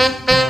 Música